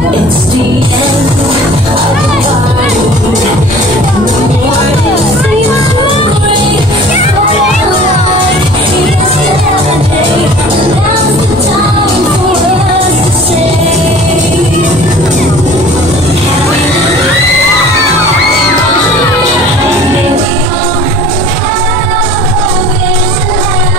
It's the end.